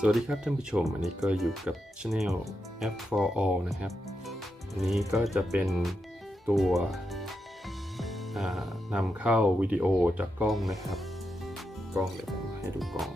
สวัสดีครับท่านผู้ชม อันนี้ก็อยู่กับ Channel App for All นะครับ อันนี้ก็จะเป็นตัวนำเข้าวิดีโอจากกล้องนะครับ กล้องเดี๋ยวผมให้ดูกล้อง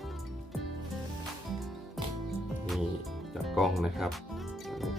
นี่จากกล้องนะครับ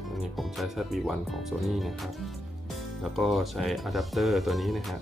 อันนี้ผมใช้ ZV-1 ของ Sony นะครับ แล้วก็ใช้อะแดปเตอร์ตัวนี้นะครับ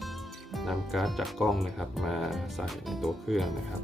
นำการ์ดจากกล้องนะครับมาใส่ในตัวเครื่องนะครับ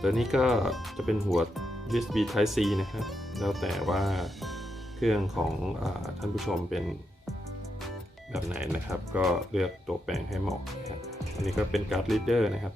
ตัวนี้ก็จะเป็นหัว USB Type C นะครับ แล้วแต่ว่าเครื่องของอท่านผู้ชมเป็นแบบไหนนะครับ ก็เลือกตัวแปลงให้เหมาะนะครับอันนี้ก็เป็นการ์ด reader นะครับ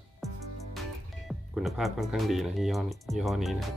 คุณภาพค่อนข้างดีนะยี่ห้อนี้ยี่ห้อนี้นะครับ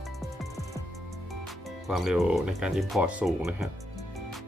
ความเร็วในการ import สูงนะครับ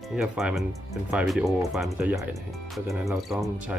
นี่จะไฟล์มันเป็นไฟล์วิดีโอไฟล์มันจะใหญ่นะฮะเพราะฉะนั้นเราต้องใช้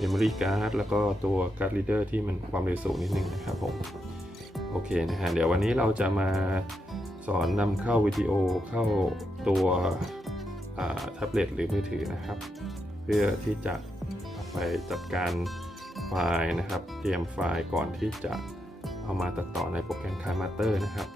memory card แล้วก็ตัว card reader ที่มันความเร็วสูงนิดนึงนะครับผม โอเคนะฮะเดี๋ยววันนี้เราจะมาสอนนำเข้าวิดีโอเข้าตัวแท็บเล็ตหรือมือถือนะครับ เพื่อที่จะไปจัดการไฟล์นะครับ เตรียมไฟล์ก่อนที่จะเอามาตัดต่อในโปรแกรม KineMaster นะครับ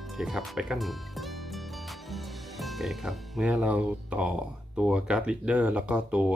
โอเคครับไปกันโอเคครับเมื่อเราต่อตัว card reader แล้วก็ตัว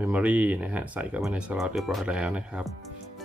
memory นะฮะใส่เข้าไปในสล็อตเรียบร้อยแล้วนะครับ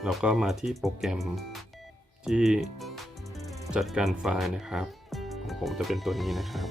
เราก็มาที่โปรแกรม ที่จัดการไฟล์นะครับ ของผมจะเป็นตัวนี้นะครับ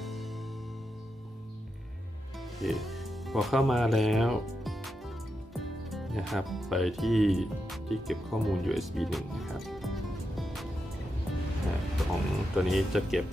โอเคพอเข้ามาแล้วนะครับ ไปที่ที่เก็บข้อมูล USB 1 นะครับของตัวนี้จะเก็บ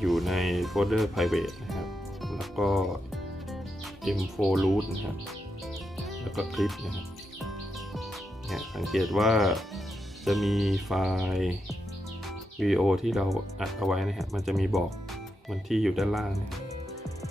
อยู่ในโฟลเดอร์ private นะครับ แล้วก็ m4 root นะครับ แล้วก็คลิปนะครับเนี่ยสังเกตว่า จะมีไฟล์วิดีโอที่เราอัดเอาไว้นะฮะมันจะมีบอกวันที่อยู่ด้านล่างนะ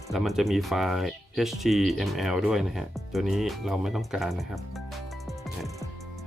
แล้วมันจะมีไฟล์ HTML ด้วยนะฮะตัวนี้เราไม่ต้องการนะครับ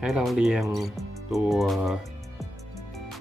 ให้เราเรียงตัว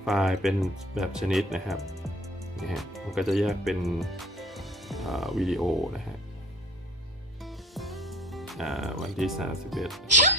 ไฟล์เป็นแบบชนิดนะครับนะฮะมันก็จะแยกเป็นวิดีโอนะฮะวันที่31 31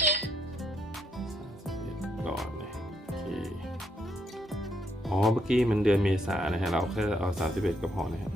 อ๋อ เมื่อกี้มันเดือนเมษานะฮะ เราแค่เอา 31 ก็พอนะฮะ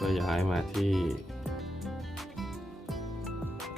ก็ย้ายมาที่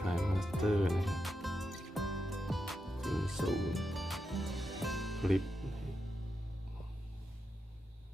คายมาสเตอร์นะฮะศูนย์ศูนย์คลิป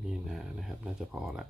มีนานะครับ น่าจะพอละ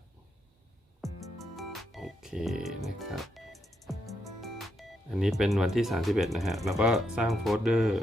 โอเคนะครับ อันนี้เป็นวันที่ 31 นะฮะแล้วก็สร้างโฟลเดอร์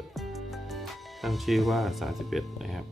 ตั้งชื่อว่า 31 นะครับ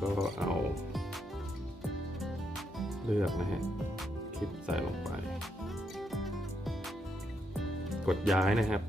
ก็เอาเลือกนะฮะ คลิปใส่ลงไป กดย้ายนะครับ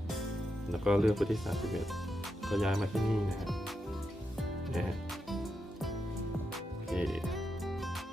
แล้วก็เลือกไปที่ 31 ก็ย้ายมาที่นี่นะครับนะฮะโอเค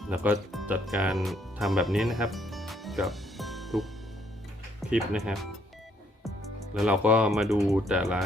แล้วก็จัดการทำแบบนี้นะครับ กับทุกคลิปนะครับ แล้วเราก็มาดูแต่ละ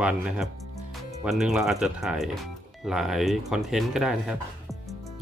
วันนะครับ วันหนึ่งเราอาจจะถ่าย หลายคอนเทนต์ก็ได้นะครับ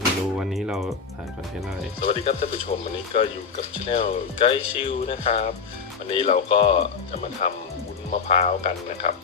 มาดูวันนี้เราถ่ายคอนเทนต์อะไรสวัสดีครับท่านผู้ชมวันนี้ก็อยู่กับช anel ไกด์ชิวนะครับ วันนี้เราก็จะมาทำวุ้นมะพร้าวกันนะครับ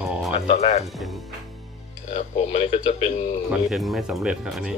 อ๋ออันตอนแรกคอนเทนต์ครับผมอันนี้ก็จะเป็นคอนเทนต์ไม่สำเร็จครับอันนี้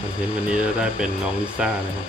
คอนเทนต์วันนี้จะได้เป็นน้องลิซ่านะครับ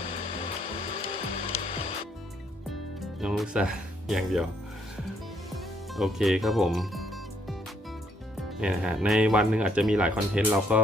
น้องลิซ่าอย่างเดียว โอเคครับผม เนี่ยนะฮะในวันหนึ่งอาจจะมีหลายคอนเทนต์เราก็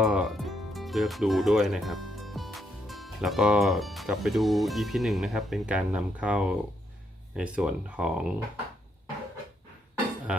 เลือกดูด้วยนะครับ แล้วก็กลับไปดู EP 1นะครับ เป็นการนำเข้าในส่วนของอ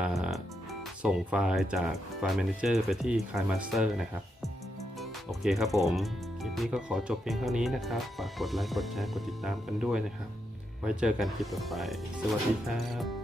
ส่งไฟล์จากไฟล์ Manager ไปที่ KineMaster นะครับ โอเคครับผม คลิปนี้ก็ขอจบเพียงเท่านี้นะครับ ฝากกดไลค์ กดแชร์ กดติดตามกันด้วยนะครับ ไว้เจอกันคลิปต่อไป สวัสดีครับ